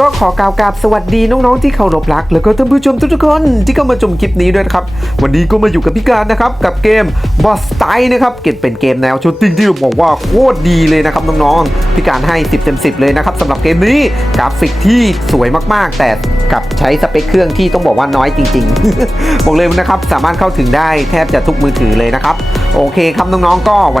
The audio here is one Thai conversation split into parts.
ก็ขอกล่าวกราบสวัสดีน้องๆที่เคารพรัก แล้วก็ท่านผู้ชมทุกๆคนที่เข้ามาชมคลิปนี้ด้วยนะครับ วันนี้ก็มาอยู่กับพี่การนะครับ กับเกมบอสไตนะครับเกมเป็นเกมแนวชูตติ้งที่ผมบอกว่าโคตรดีเลยนะครับน้องๆพี่การให้ 10เต็ม10 เลยนะครับสำหรับเกมนี้กราฟิกที่สวยมากๆ แต่กับใช้สเปคเครื่องที่ต้องบอกว่าน้อยจริงๆบอกเลยนะครับสามารถเข้าถึงได้แทบจะทุกมือถือเลยนะครับโอเคครับน้องๆก็วั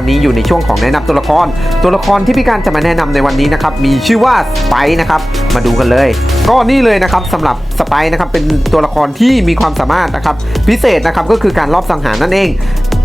นนี้อยู่ในช่วงของแนะนำตัวละคร ตัวละครที่พี่การจะมาแนะนำในวันนี้นะครับมีชื่อว่าสไปนะครับมาดูกันเลย ก็นี่เลยนะครับสำหรับสไปนะครับเป็นตัวละครที่มีความสามารถนะครับพิเศษนะครับก็คือการรอบสังหารนั่นเอง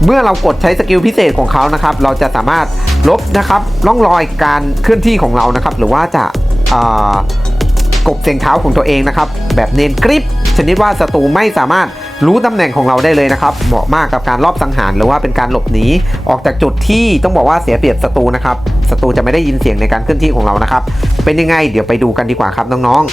เมื่อเรากดใช้สกิลพิเศษของเขานะครับเราจะสามารถลบนะครับล่องรอยการเคลื่อนที่ของเรานะครับหรือว่าจะากบเสียงเท้าของตัวเองนะครับแบบเนนกริปชนิดว่าศัตรูไม่สามารถ รู้ตำแหน่งของเราได้เลยนะครับ เหมาะมากกับการรอบสังหารหรือว่าเป็นการหลบหนีออกจากจุดที่ต้องบอกว่าเสียเปรียบศัตรูนะครับศัตรูจะไม่ได้ยินเสียงในการเคลื่อนที่ของเรานะครับ เป็นยังไงเดี๋ยวไปดูกันดีกว่าครับน้อง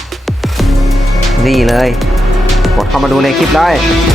ๆนี่เลย กดเข้ามาดูในคลิปเลย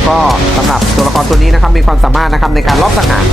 ก็สำหรับตัวละครตัวนี้นะครับมีความสามารถนะครับในการลอบสังหาร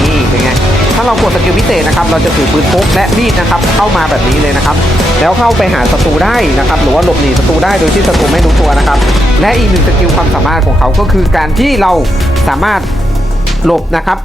นี่เป็นไงถ้าเรากดสกิลพิเศษนะครับเราจะถือปืนพกและมีดนะครับเข้ามาแบบนี้เลยนะครับ แล้วเข้าไปหาศัตรูได้นะครับหรือว่าหลบหนีศัตรูได้โดยที่ศัตรูไม่รู้ตัวนะครับ และอีกหนึ่งสกิลความสามารถของเขาก็คือการที่เราสามารถหลบนะครับ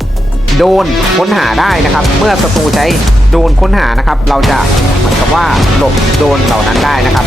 โดนค้นหาได้นะครับ เมื่อศัตรูใช้โดนค้นหานะครับ เราจะเหมือนกับว่าหลบโดนเหล่านั้นได้นะครับ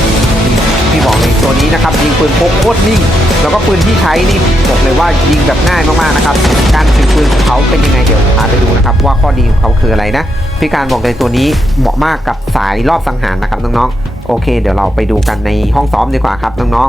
พี่บอกเลยตัวนี้นะครับยิงปืนพกโคตรนิ่ง แล้วก็ปืนที่ใช้นี่บอกเลยว่ายิงแบบง่ายมากๆนะครับ การถือปืนของเขาเป็นยังไงเดี๋ยวพาไปดูนะครับว่าข้อดีของเขาคืออะไรนะพี่การบอกเลยตัวนี้เหมาะมากกับสายรอบสังหารนะครับน้องๆโอเค เดี๋ยวเราไปดูกันในห้องซ้อมดีกว่าครับน้อง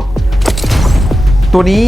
ๆตัวนี้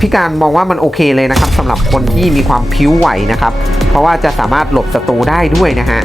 พี่การมองว่ามันโอเคเลยนะครับสำหรับคนที่มีความพิ้วไหวนะครับ เพราะว่าจะสามารถหลบศัตรูได้ด้วยนะฮะ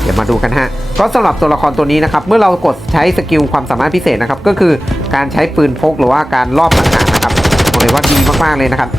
เคเดี๋ยวมาดูกันฮะ ก็สำหรับตัวละครตัวนี้นะครับ เมื่อเรากดใช้สกิลความสามารถพิเศษนะครับ ก็คือการใช้ปืนพกหรือว่าการลอบสังหารนะครับบอกเลยว่าดีมากๆเลยนะครับ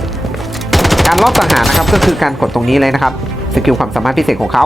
การลอบสังหารนะครับก็คือการกดตรงนี้เลยนะครับ สกิลความสามารถพิเศษของเขา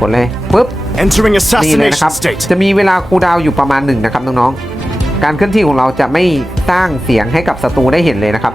กดเลยปุ๊บ Entering นี่เลยนะค assassination รับ state. จะมีเวลาคูลดาวน์อยู่ประมาณหนึ่งนะครับน้องๆ การเคลื่อนที่ของเราจะไม่สร้างเสียงให้กับศัตรูได้เห็นเลยนะครับ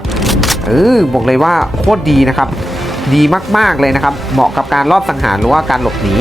เออบอกเลยว่าโคตรดีนะครับ ดีมากๆเลยนะครับ เหมาะกับการรอบสังหารหรือว่าการหลบหนี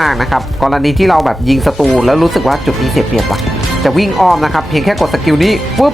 มากๆนะครับกรณีที่เราแบบยิงศัตรูแล้วรู้สึกว่าจุดนี้เสียเปรียบว่ะจะวิ่งอ้อมนะครับเพียงแค่กดสกิลนี้ปุ๊บ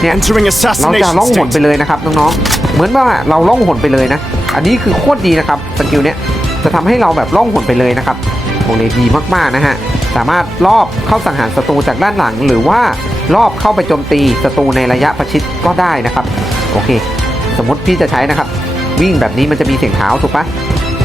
เนี่ย Entering เราจะ assassination ล่องหนไป state. เลยนะครับน้องๆเหมือนว่าเราล่องหนไปเลยนะ อันนี้คือโคตรดีนะครับสกิลเนี้ยจะทำให้เราแบบล่องหนไปเลยนะครับบอกเลยดีมากๆนะฮะสามารถลอบเข้าสังหารศัตรูจากด้านหลัง หรือว่ารอบเข้าไปโจมตีศัตรูในระยะประชิดก็ได้นะครับ โอเค สมมติพี่จะใช้นะครับ วิ่งแบบนี้มันจะมีเสียงเท้าถูกปะ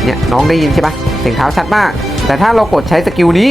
เนี่ยน้องได้ยินใช่ปะเสียงเท้าชัดมาก แต่ถ้าเรากดใช้สกิลนี้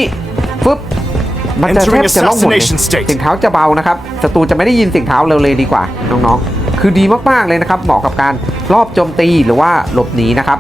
ปุ๊บมันจะแทบจะล่องหนเลย Entering assassination state เสียงเท้าจะเบานะครับศัตรูจะไม่ได้ยินเสียงเท้าเราเลยดีกว่าน้องๆ คือดีมากๆเลยนะครับเหมาะกับการรอบโจมตีหรือว่าหลบหนีนะครับ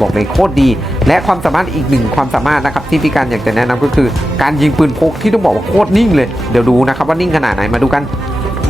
บอกเลยโคตรดี และความสามารถอีกหนึ่งความสามารถนะครับที่พี่การอยากจะแนะนำก็คือ การยิงปืนพกที่ต้องบอกว่าโคตรนิ่งเลยเดี๋ยวดูนะครับว่านิ่งขนาดไหนมาดูกัน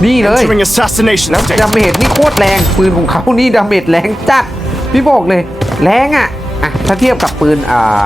นี่เลย Entering assassination แล้ว state. ดาเมจนี่โคตรแรงปืนของเขานี่ดาเมจแรงจัดพี่บอกเลยแรงอะ อะถ้าเทียบกับปืนอ่า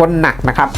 กลหนักนะครับ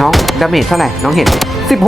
น้องดาเมจเท่าไหร่น้องเห็น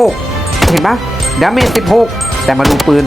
16 เห็นปะดาเมจ16 แต่มาดูปืน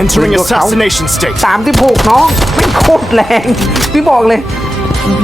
Entering Windows out. assassination state. 36 น้องไม่โคตรแรง พี่บอกเลย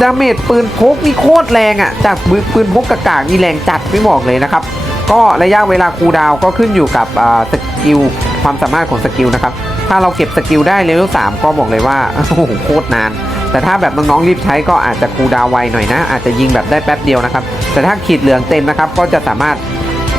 ดาเมจปืนพกนี่โคตรแรงอะ่ะ จากปืนปืนพกกากากนี่แรงจัดพี่บอกเลยนะครับ ก็ระยะเวลาคูลดาวน์ก็ขึ้นอยู่กับอ่าสกิลความสามารถของสกิลนะครับ ถ้าเราเก็บสกิลได้เลเวล3ก็บอกเลยว่าโอ้โหโคตรนาน แต่ถ้าแบบน้องๆรีบใช้ก็อาจจะคูลดาวน์ไวหน่อยนะ อาจจะยิงแบบได้แป๊บเดียวนะครับ แต่ถ้าขีดเหลืองเต็มนะครับ ก็จะสามารถ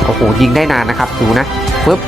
โอ้โหยิงได้นานนะครับดูนะปึ๊บ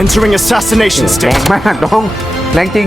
Entering assassination แร state. งมากน้อง แรงจริง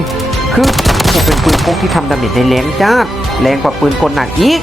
คือผมเป็นปืนพกที่ทำดาเมจในแรงจ้าดแรงกว่าปืนกลหนักอีก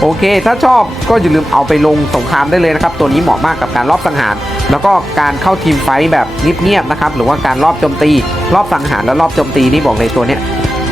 โอเค ถ้าชอบก็อย่าลืมเอาไปลงสงครามได้เลยนะครับ ตัวนี้เหมาะมากกับการรอบสังหาร แล้วก็การเข้าทีมไฟท์แบบเงียบๆนะครับ หรือว่าการรอบโจมตี รอบสังหารและรอบโจมตีนี่บอกเลยตัวเนี้ย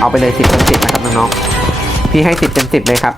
เอาไปเลย10เต็ม10นะครับน้องๆพี่ให้10เต็ม10เลยครับ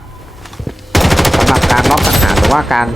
สำหรับการรอบสังหารหรือว่าการ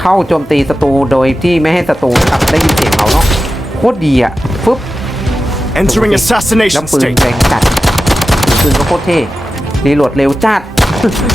เข้าโจมตีศัตรูโดยที่ไม่ให้ศัตรูนะครับได้ยินเสียงเราเนาะโคตรดีอะฟึบ Entering แล้ว assassination ปืน state. แรงจัดปืนก็โคตรเท่รีโหลดเร็วจัด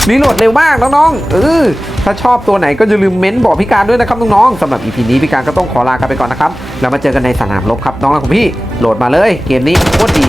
รีโหลดเร็วมากน้องๆเออถ้าชอบตัวไหนก็อย่าลืมเม้นบอกพี่การด้วยนะครับน้องๆสำหรับ EP นี้พี่การก็ต้องขอลากันไปก่อนนะครับแล้วมาเจอกันในสนามรบครับน้องรักของพี่โหลดมาเลย เกมนี้โคตรดี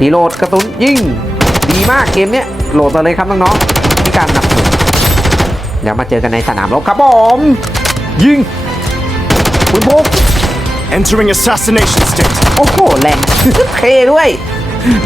รีโหลดกระสุนยิงดีมากเกมเนี้ยโหลดมาเลยครับน้องๆพี่การหนับหนุนเดี๋ยวมาเจอกันในสนามรบครับผมยิงปืนพก Entering assassination state. โอ้โหแรงเทด้วย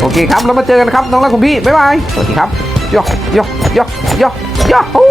โอเคครับแล้วมาเจอกันครับน้องรักของพี่ บ๊ายบาย สวัสดีครับย่อย่อย่อย่อย่ฮู้